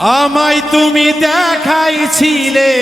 আমায় তুমি দেখাইছিলে।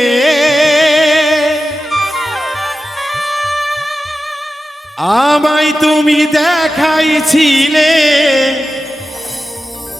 আমায় তুমি দেখাইছিলে।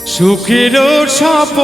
সুখের সপ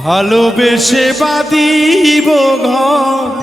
ভালোবেসে বাদিব ঘর।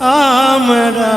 আমরা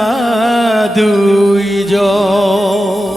দুইজন।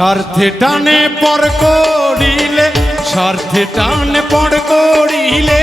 স্বার্থে টানে পর করিলে, স্বার্থে টানে পর করিলে,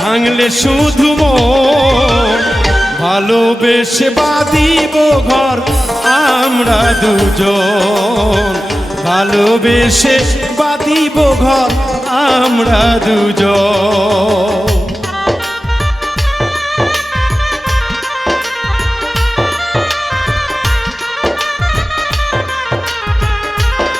ভাঙলে শুধু ভালোবেসে বাদিব ঘর, আমরা দুজন। ভালোবেসে বাদিব ঘর, আমরা দুজন।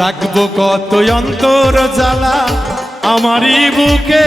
রাখব কত অন্তর জ্বালা আমারই বুকে।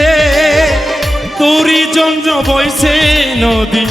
তোরই জন্য বইছে নদী,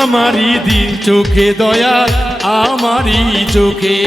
আমারই দিন চোখে দয়া, আমারই চোখে।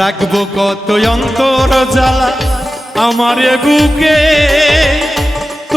রাখব কত অন্তর জ্বালা আমার বুকে।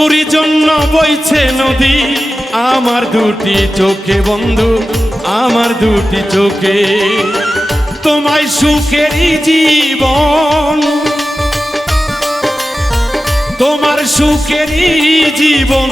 তোরই জন্য বইছে নদী। আমার দুটি চোখে বন্ধু, আমার দুটি চোখে। তোমায় সুখেরই জীবন। তোমার সুখেরই জীবন,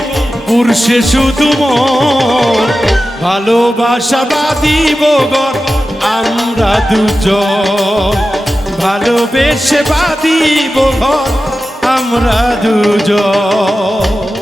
পুরুষে শুধু মন। ভালোবাসা বাদিব আমরা দুজন। ভালোবেসে বাদিব ঘর আমরা দুজন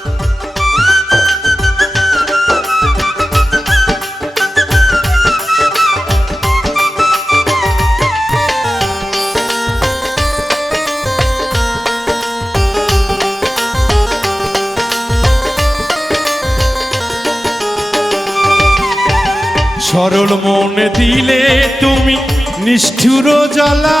সরল মনে দিলে তুমি নিষ্ঠুর জ্বালা।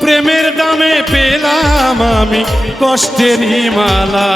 প্রেমের দামে পেলাম আমি কষ্টের মালা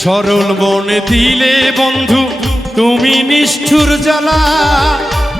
সরল মনে দিলে বন্ধু, তুমি নিষ্ঠুর জ্বালা।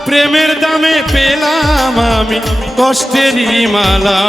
প্রেমের দামে পেলাম আমি কষ্টেরই মালা।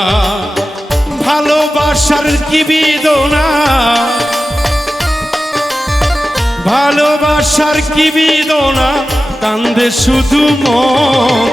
ভালোবাসার কি বিদনা? ভালোবাসার কি বিদনা? কান্দে শুধু মন।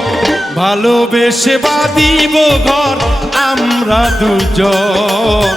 ভালোবেসে বাদিব ঘর আমরা দুজন।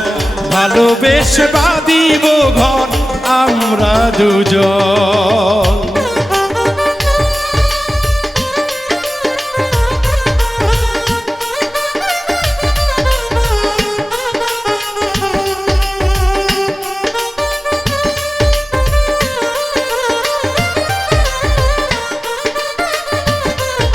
ভালোবেসে বাদিব ঘর আমরা দুজন।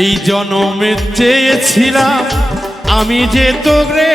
এই জনমে চেয়েছিলাম আমি যে তোরে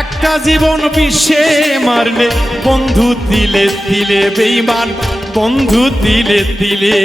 একটা জীবন বিশ্বে মারলে, বন্ধু দিলে দিলে বেইমান, বন্ধু দিলে দিলে।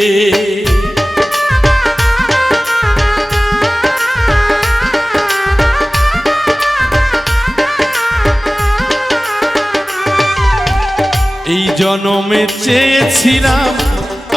এই জনমে চেয়েছিলাম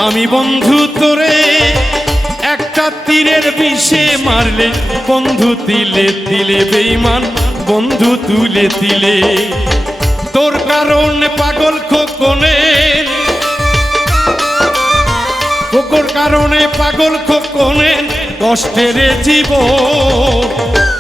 আমি বন্ধু তোরে তীরের বিষে মারলে, বন্ধু তিলে তিলে বেইমান বন্ধু তুলে তিলে। তোর কারণে পাগল খোকনে, খোকর কারণে পাগল খোকনে, কষ্টের জীব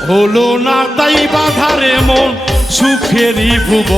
হলো না তাই বাধারে মন সুখেরই ভুব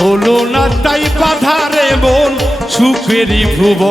হলো না তাই বাধারে মন সুখেরই ভুব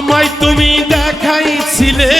আমায় তুমি দেখাইছিলে।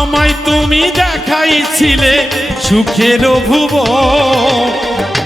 আমায় তুমি দেখাইছিলে সুখের ভুব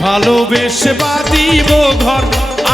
ভালোবেসে বাদিব ঘর,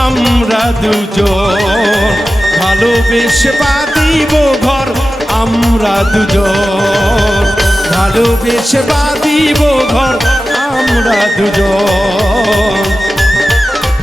আমরা দুজন। ভালোবেসে বাদিব ঘর, আমরা দুজন। ভালোবেসে বাদিব ঘর, আমরা দুজন।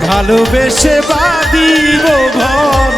ভালোবেসে বাদিব ঘর।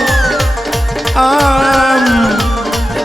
আম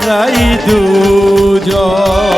রাই দুজন